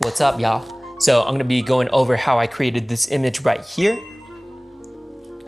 What's up, y'all? So I'm gonna be going over how I created this image right here.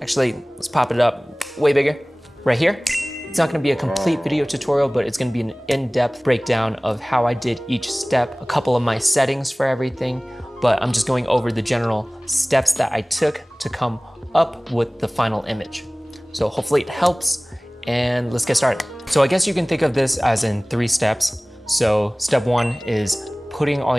Actually, let's pop it up way bigger, right here. It's not gonna be a complete video tutorial, but it's gonna be an in-depth breakdown of how I did each step, a couple of my settings for everything, but I'm just going over the general steps that I took to come up with the final image. So hopefully it helps, and let's get started. So I guess you can think of this as in three steps. So step one is putting all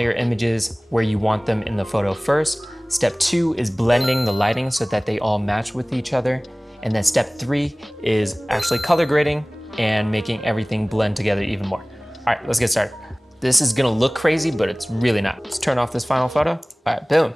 your images where you want them in the photo first. Step two is blending the lighting so that they all match with each other. And then step three is actually color grading and making everything blend together even more. All right, let's get started. This is gonna look crazy, but it's really not. Let's turn off this final photo. All right, boom.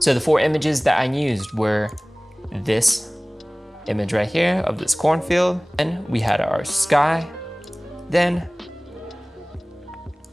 So the four images that I used were this image right here of this cornfield. Then we had our sky. Then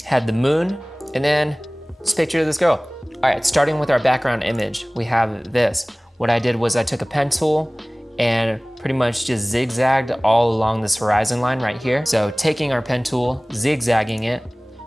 had the moon, and then this picture of this girl. All right, starting with our background image, we have this. What I did was I took a pen tool and pretty much just zigzagged all along this horizon line right here. So taking our pen tool, zigzagging it,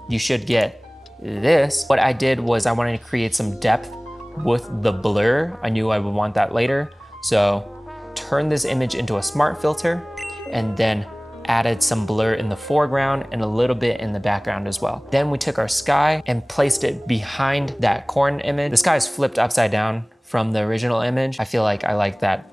you should get this. What I did was I wanted to create some depth with the blur. I knew I would want that later. So turn this image into a smart filter and then added some blur in the foreground and a little bit in the background as well. Then we took our sky and placed it behind that corn image. The sky is flipped upside down from the original image. I feel like I like that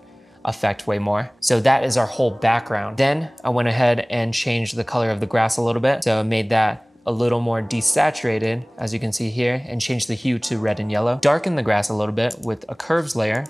effect way more. So that is our whole background. Then I went ahead and changed the color of the grass a little bit. So I made that a little more desaturated, as you can see here, and changed the hue to red and yellow. Darken the grass a little bit with a curves layer.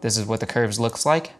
This is what the curves looks like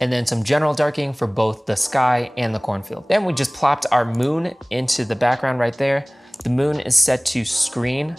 and then some general darkening for both the sky and the cornfield. Then we just plopped our moon into the background right there. The moon is set to screen.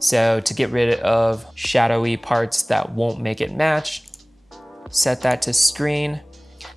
So to get rid of shadowy parts that won't make it match, set that to screen.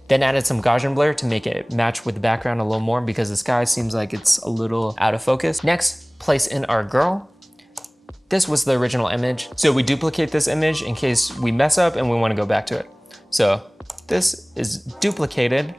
Then added some Gaussian blur to make it match with the background a little more because the sky seems like it's a little out of focus. Next, place in our girl. This was the original image. So we duplicate this image in case we mess up and we wanna go back to it. So this is duplicated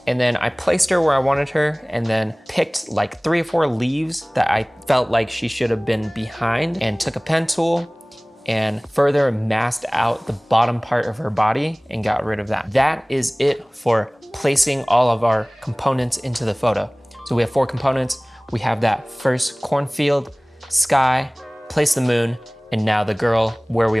and then I placed her where I wanted her and then picked like three or four leaves that I felt like she should have been behind and took a pen tool and further masked out the bottom part of her body and got rid of that. That is it for placing all of our components into the photo. So we have four components. We have that first cornfield, sky, place the moon, and now the girl where we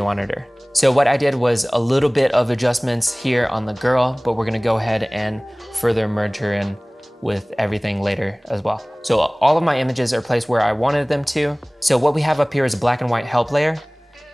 wanted her. So what I did was a little bit of adjustments here on the girl, but we're gonna go ahead and further merge her in with everything later as well. So all of my images are placed where I wanted them to. So what we have up here is a black and white help layer.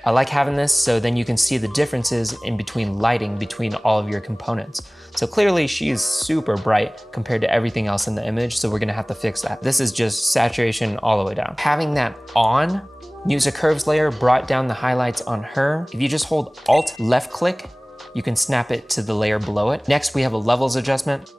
I like having this so then you can see the differences in between lighting between all of your components. So clearly she's super bright compared to everything else in the image, so we're gonna have to fix that. This is just saturation all the way down. Having that on Use a curves layer, brought down the highlights on her. If you just hold Alt left click, you can snap it to the layer below it. Next, we have a levels adjustment.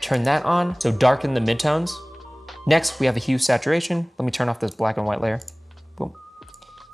Turn that on, so darken the midtones. Next, we have a hue saturation. Let me turn off this black and white layer. Boom.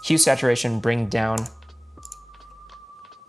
Hue saturation, bring down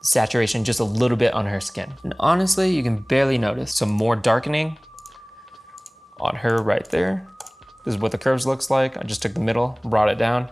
saturation just a little bit on her skin. And honestly, you can barely notice some more darkening on her right there. This is what the curves looks like. I just took the middle, brought it down,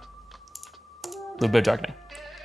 a little bit of darkening.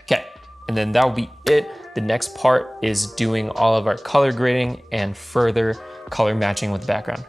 Okay, and then that will be it. The next part is doing all of our color grading and further color matching with the background.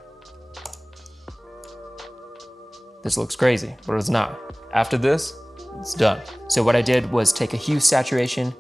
This looks crazy, but it's not. After this, it's done. So what I did was take a hue saturation,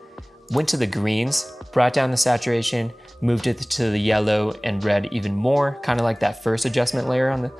went to the greens, brought down the saturation, moved it to the yellow and red even more, kind of like that first adjustment layer on the,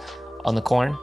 on the corn.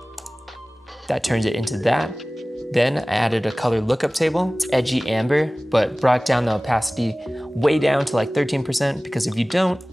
That turns it into that. Then I added a color lookup table. It's edgy amber, but brought down the opacity way down to like 13% because if you don't,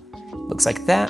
looks like that.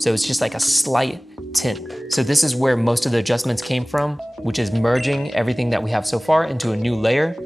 So it's just like a slight tint. So this is where most of the adjustments came from, which is merging everything that we have so far into a new layer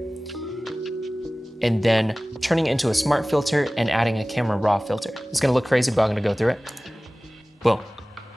and then turning it into a smart filter and adding a camera raw filter. It's gonna look crazy, but I'm gonna go through it. Boom.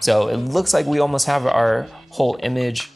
So it looks like we almost have our whole image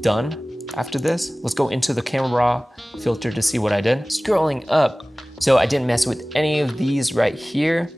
done after this. Let's go into the camera raw filter to see what I did. Scrolling up, so I didn't mess with any of these right here.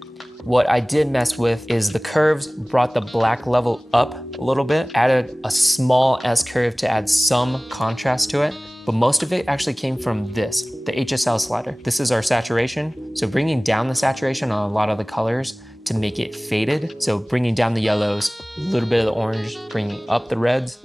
What I did mess with is the curves brought the black level up a little bit, added a small S curve to add some contrast to it, but most of it actually came from this, the HSL slider. This is our saturation. So bringing down the saturation on a lot of the colors to make it faded. So bringing down the yellows, a little bit of the orange, bringing up the reds.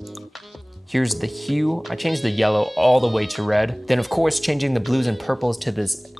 Here's the hue. I changed the yellow all the way to red. Then of course, changing the blues and purples to this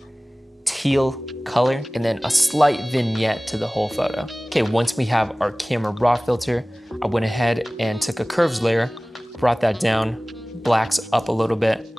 teal color, and then a slight vignette to the whole photo. Okay, once we have our camera raw filter, I went ahead and took a curves layer, brought that down, blacks up a little bit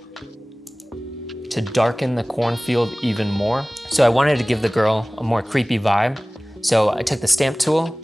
to darken the cornfield even more. So I wanted to give the girl a more creepy vibe. So I took the stamp tool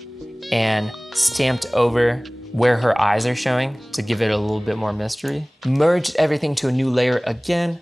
and stamped over where her eyes are showing to give it a little bit more mystery. Merged everything to a new layer again,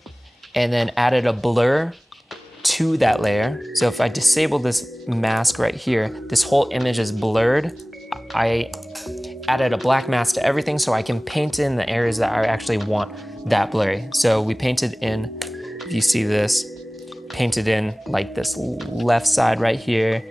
and then added a blur to that layer. So if I disable this mask right here, this whole image is blurred. I added a black mask to everything so I can paint in the areas that I actually want that blurry. So we painted in, if you see this, painted in like this left side right here,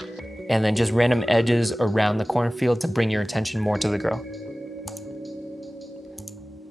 and then just random edges around the cornfield to bring your attention more to the girl.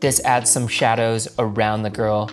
This adds some shadows around the girl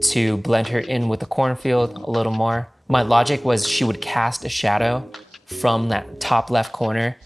to blend her in with the cornfield a little more. My logic was she would cast a shadow from that top left corner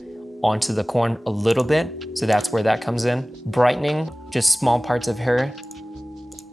onto the corn a little bit. So that's where that comes in. Brightening just small parts of her,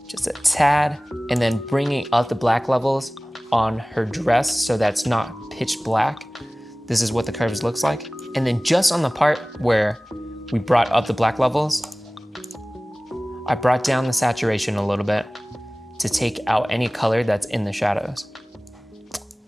just a tad, and then bringing up the black levels on her dress so that's not pitch black. This is what the curves looks like. And then just on the part where we brought up the black levels, I brought down the saturation a little bit to take out any color that's in the shadows.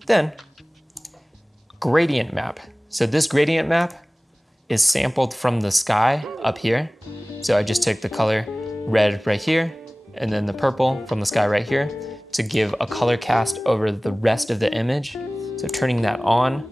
Then, gradient map. So this gradient map is sampled from the sky up here. So I just took the color red right here, and then the purple from the sky right here to give a color cast over the rest of the image. So turning that on,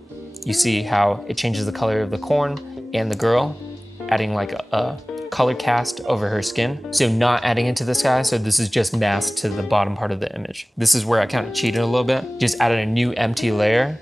you see how it changes the color of the corn and the girl, adding like a, a color cast over her skin. So not adding into the sky, so this is just masked to the bottom part of the image. This is where I kind of cheated a little bit. Just added a new empty layer.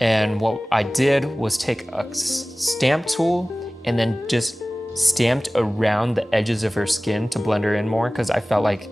And what I did was take a stamp tool and then just stamped around the edges of her skin to blend her in more because I felt like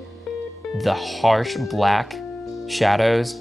the harsh black shadows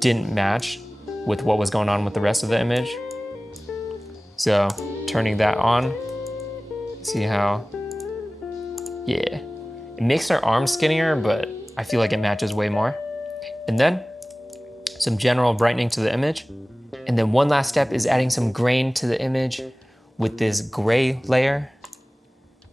didn't match with what was going on with the rest of the image. So turning that on, See how, yeah. It makes her arms skinnier, but I feel like it matches way more. And then some general brightening to the image. And then one last step is adding some grain to the image with this gray layer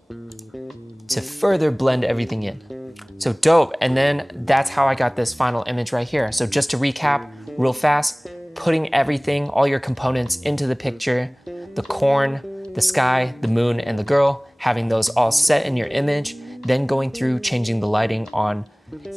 to further blend everything in. So dope. And then that's how I got this final image right here. So just to recap real fast, putting everything, all your components into the picture, the corn, the sky, the moon, and the girl, having those all set in your image, then going through changing the lighting on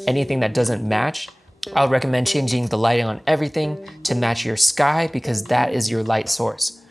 anything that doesn't match. I would recommend changing the lighting on everything to match your sky because that is your light source.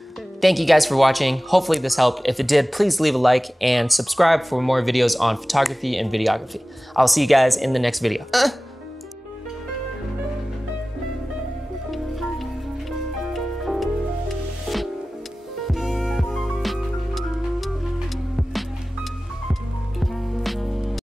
Thank you guys for watching. Hopefully this helped. If it did, please leave a like and subscribe for more videos on photography and videography. I'll see you guys in the next video. Uh.